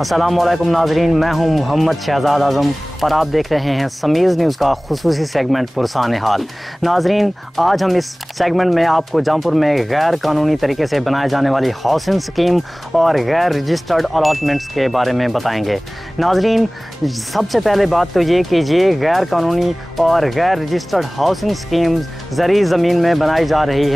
السلام علیکم ناظرین، میں ہوں محمد شہزاد اعظم اور آپ دیکھ رہے ہیں سمیز نیوز کا خصوصی سیگمنٹ پرسان حال۔ ناظرین، آج ہم اس سیگمنٹ میں آپ کو جامپور میں غیر قانونی طریقے سے بنائے جانے والی ہاؤسنگ سکیم اور غیر رجسٹرڈ الاٹمنٹس کے بارے میں بتائیں گے۔ ناظرین، سب سے پہلے بات تو یہ کہ یہ غیر قانونی اور غیر رجسٹرڈ ہاؤسنگ سکیمز زرعی زمین میں بنائی جا رہی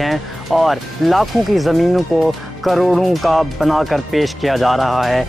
ہیں اور لاکھوں کی زمینوں کو کروڑوں کا بنا کر پیش کیا جا رہا ہے۔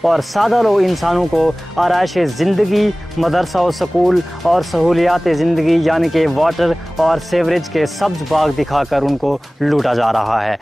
اور سادہ لو انسانوں کو آرائش زندگی، مدرسہ و سکول اور سہولیات زندگی یعنی کہ واٹر اور سیوریج کے سبز باغ دکھا کر ان کو لوٹا جا رہا ہے۔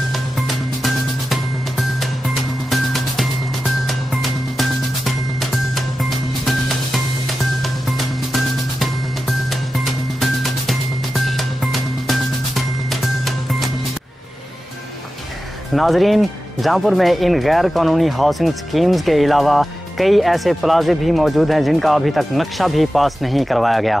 ناظرین، جامپور میں ان غیر قانونی ہاؤسنگ سکیمز کے علاوہ کئی ایسے پلازے بھی موجود ہیں جن کا ابھی تک نقشہ بھی پاس نہیں کروایا گیا۔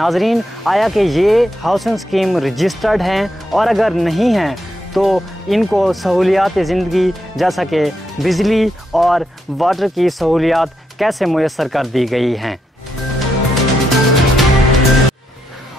ناظرین، آیا کہ یہ ہاؤسنگ سکیم رجسٹرڈ ہیں؟ اور اگر نہیں ہیں، تو ان کو سہولیات زندگی، جیسا کہ بجلی اور واٹر کی سہولیات کیسے میسر کر دی گئی ہیں؟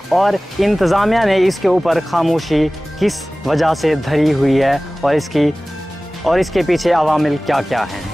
اور انتظامیہ نے اس کے اوپر خاموشی کس وجہ سے دھری ہوئی ہے؟ اور اس کی، اور اس کے پیچھے عوامل کیا کیا ہیں؟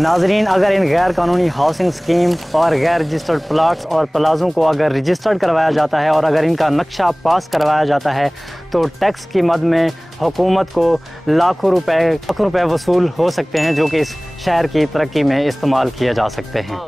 ناظرین، اگر ان غیر قانونی ہاؤسنگ سکیم اور غیر رجسٹرڈ پلاٹس اور پلازوں کو اگر رجسٹرڈ کروایا جاتا ہے اور اگر ان کا نقشہ پاس کروایا جاتا ہے، تو ٹیکس کی مد میں حکومت کو لاکھوں روپے لاکھوں روپے وصول ہو سکتے ہیں، جو کہ اس شہر کی ترقی میں استعمال کیے جا سکتے ہیں۔